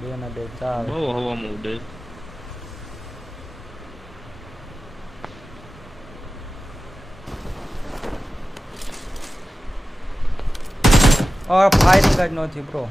બે ને બે ચાર બહુ હવામાં ઉડે અ ફાયરિંગ જ નથી બ્રો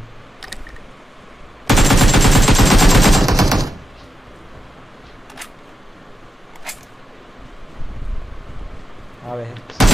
આવે છે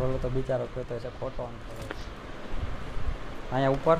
બોલો તો બિચારો કહેતો છે ખોટો આમ કરે છે. અહીંયા ઉપર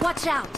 Watch out!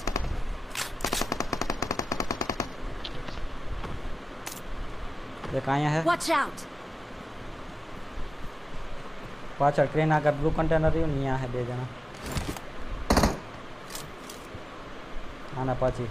એક અહીંયા છે Watch out! પાછળ ટ્રેન આગળ બ્લુ કન્ટેનર રહ્યું ને અહીંયા છે બે જણા આના પછી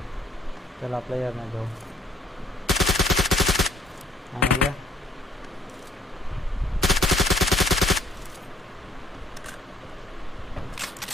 પેલા પ્લેયરને જોઉં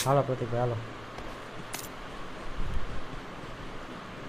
હાલો પ્રતિકભાઈ હાલો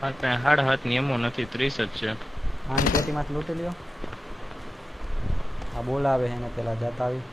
આ કાંઈ હાડ હાથ નિયમો નથી ત્રીસ જ છે આની પેટીમાંથી લૂંટી લ્યો આ બોલાવે એને પેલા જતા આવી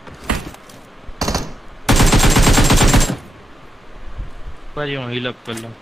પછી હું હિલઅપ કરી લઉં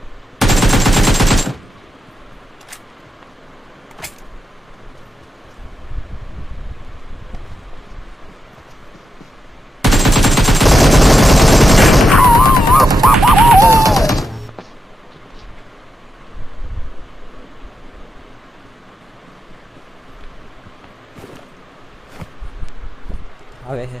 આવે છે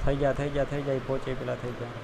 થઈ ગયા થઈ ગયા થઈ જાય પહોંચે પેલા થઈ ગયા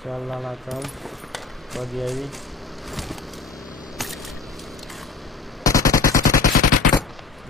ચાલ લાલા ચાલ બધી આવી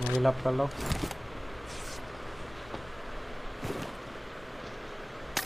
વિલાપ કરી લો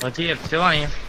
હજી એક છે હો અહીંયા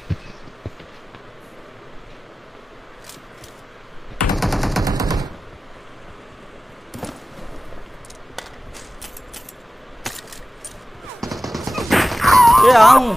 એ આવું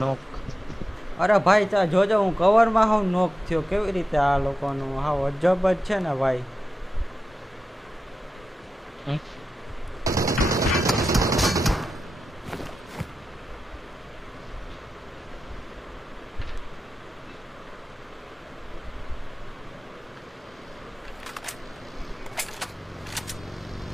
નોક. અરે ભાઈ ચા જોજો હું કવરમાં હું નોક થયો. કેવી રીતે આ લોકોનું હાવ અજબ જ છે ને ભાઈ?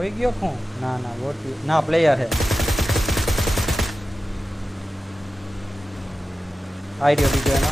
હમ. હોઈ ગયો હું ના ના ગોટી ના પ્લેયર હે આઈ રહ્યો બીજો એનો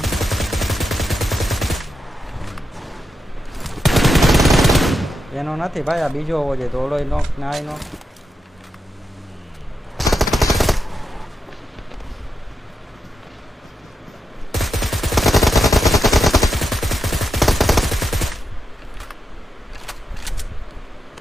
એનો નથી ભાઈ આ બીજો હોવો જોઈએ તો ઓલો નોક ને આઈ નોક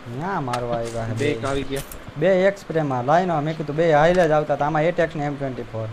ત્યાં મારવા આવ્યા છે બે બે આવી ગયા બે એક સ્પ્રેમાં લાઈનો મેં કીધું બે હાઈલ જ આવતા હતા આમાં એટેક્સ ને એમ ટ્વેન્ટી ફોર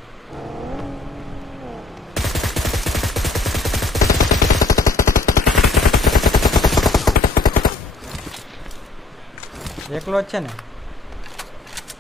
એકલો જ છે ને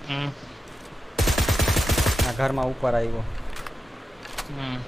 હમ આ ઘરમાં ઉપર આવ્યો હમ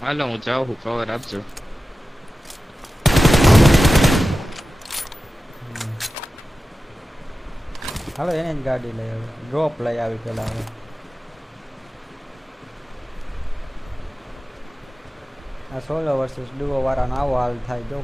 હાલો હું જાઉં છું કવર આપજો હાલો એને જ ગાડી લઈ આવે. ડ્રોપ લઈ આવી પેલા હવે. આ સોલો વર્સિસ ડુઓ વાળાનો આવો હાલ થાય જો.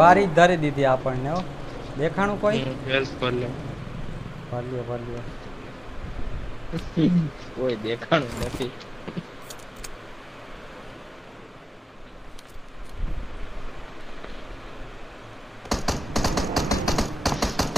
બારી ધરી દીધી આપણને હો દેખાણું કોઈ હેલ્થ પર લે પર લ્યો પર લ્યો કોઈ દેખાણું નથી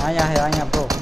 આયા હે આયા બ્રો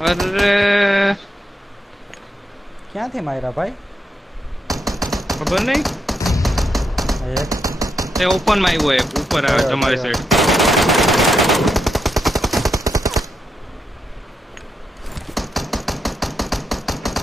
અરે ક્યાંથી માર્યા ભાઈ ખબર નહીં એક એ ઓપન માં આવ્યો એક ઉપર આવે બરાબર, તમારી બરાબર. Side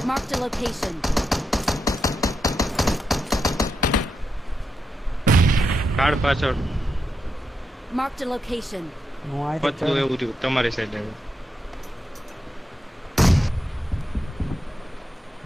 Marked a location. ઝાડ પાછળ Marked a location. હું અહીંથી પતલું ચડ- એવું થયું તમારી સાઈડ આવ્યું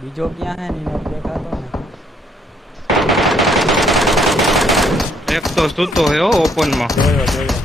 બીજો ક્યાં હે ની નથી દેખાતો ને એક તો સૂતો હે હો ઓપન માં જોયો જોયો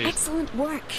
Excellent work.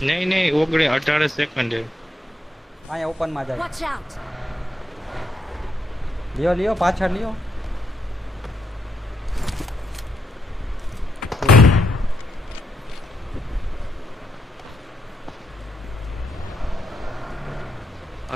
નહીં નહીં ઓગણી અઢાર સેકન્ડ અહીંયા ઓપનમાં જાય Watch out. લ્યો લ્યો પાછળ લ્યો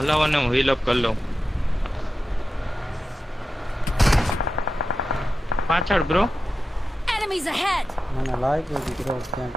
હલાવવાને હું હીલ અપ કરી લઉં પાછળ બ્રો Enemies ahead. મને લાગ્યું દીકરો ક્યાંક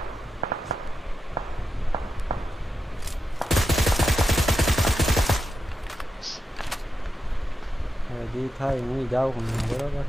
હવે જી થાય હું જાઉં બરોબર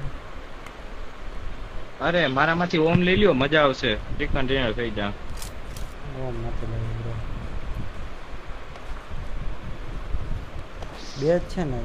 અરે મારામાંથી ઓમ લઈ લ્યો મજા આવશે ચિકન ડિનર થઈ જા ઓમ નથી લેવું બ્રો બે જ છે ને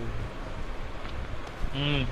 હમ.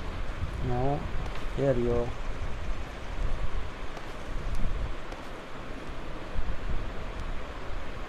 ને એ રહ્યો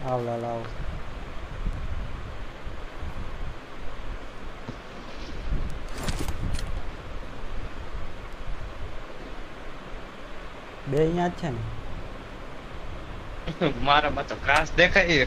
આવલા લાવ બે અહીંયા જ છે ને? મારામાં તો ઘાસ દેખાય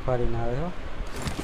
એક. ફરીને આવે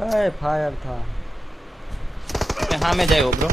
अरे फायर था। यहाँ जाए ब्रो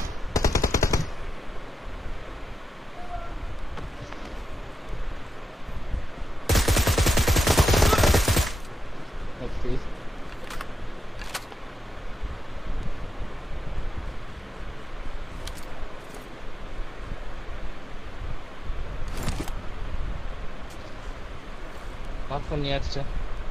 नहीं अच्छा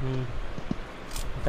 हम्म।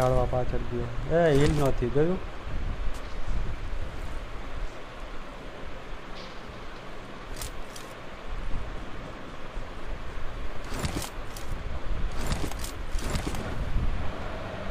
હમ પાછળ ગયો. એ હિલ નથી ગયું?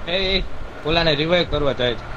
એ, ઓલાને રિવાઈવ કરવા જાય છે.